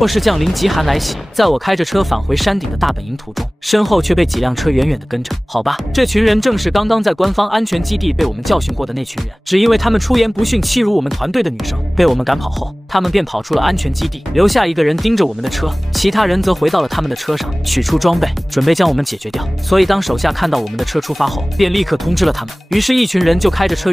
末世降临，极寒来袭。在我开着车返回山顶的大本营途中，身后却被几辆车远远的跟着。好吧，这群人正是刚刚在官方安全基地被我们教训过的那群人。只因为他们出言不逊，欺辱我们团队的女生，被我们赶跑后，他们便跑出了安全基地，留下一个人盯着我们的车，其他人则回到了他们的车上，取出装备，准备将我们解决掉。所以当手下看到我们的车出发后，便立刻通知了他们。于是，一群人就开着车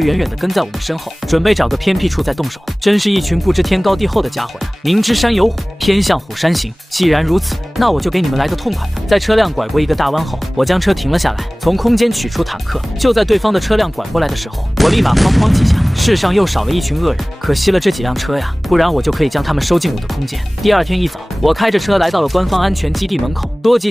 远远的跟在我们身后，准备找个偏僻处再动手。真是一群不知天高地厚的家伙呀！明知山有虎，偏向虎山行。既然如此，那我就给你们来个痛快的。在车辆拐过一个大弯后，我将车停了下来，从空间取出坦克。就在对方的车辆拐过来的时候，我立马哐哐几下，世上又少了一群恶人。可惜了这几辆车呀，不然那我就可以将他们收进我的空间。第二天一早，我开着车来到了官方安全基地门口，多吉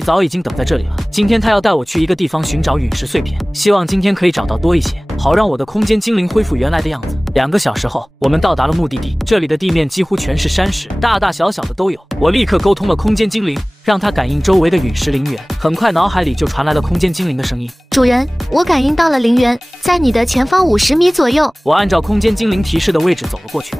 早已经等在这里了。今天他要带我去一个地方寻找陨石碎片，希望今天可以找到多一些，好让我的空间精灵恢复原来的样子。两个小时后，我们到达了目的地，这里的地面几乎全是山石，大大小小的都有。我立刻沟通了空间精灵。让他感应周围的陨石陵园，很快脑海里就传来了空间精灵的声音：“主人，我感应到了陵园，在你的前方五十米左右。”我按照空间精灵提示的位置走了过去，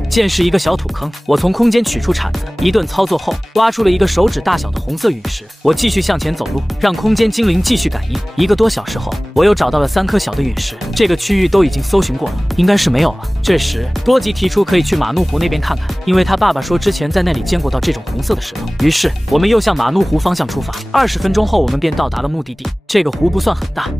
见是一个小土坑。我从空间取出铲子，一顿操作后，挖出了一个手指大小的红色陨石。我继续向前走路，让空间精灵继续感应。一个多小时后，我又找到了三颗小的陨石。这个区域都已经搜寻过了，应该是没有了。这时，多吉提出可以去马怒湖那边看看，因为他爸爸说之前在那里见过到这种红色的石头。于是，我们又向马怒。湖方向出发，二十分钟后，我们便到达了目的地。这个湖不算很大，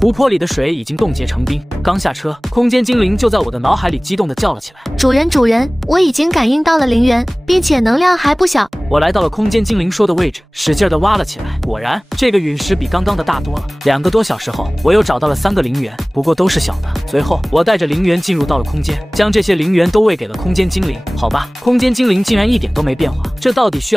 湖泊里的水已经冻结成冰。刚下车，空间精灵就在我的脑海里激动地叫了起来：“主人，主人，我已经感应到了灵源，并且能量还不小。”我来到了空间精灵说的位置，使劲的挖了起来。果然，这个陨石比刚刚的大多了。两个多小时后，我又找到了三个陵园，不过都是小的。随后，我带着陵园进入到了空间，将这些陵园都喂给了空间精灵。好吧，空间精灵竟然一点都没变化，这到底需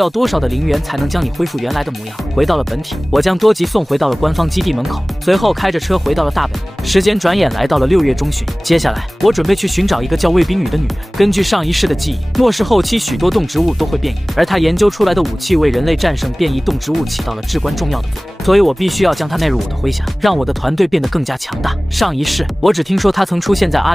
要多少的陵园才能将你恢复原来的模样？回到了本体，我将多吉送回到了官方基地门口，随后开着车回到了大本营。时间转眼来到了六月中旬，接下来我准备去寻找一个叫卫冰雨的女人。根据上一世的记忆，末世后期许多动植物都会变异，而她研究出来的武器为人类战胜变异动植物起到了至关重要的作用，所以我必须要将她纳入我的麾下，让我的团队变得更加强大。上一世我只听说她曾出现在阿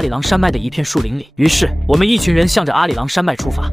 里郎山脉的一片树林里，于是我们一群人向着阿里郎山脉出发。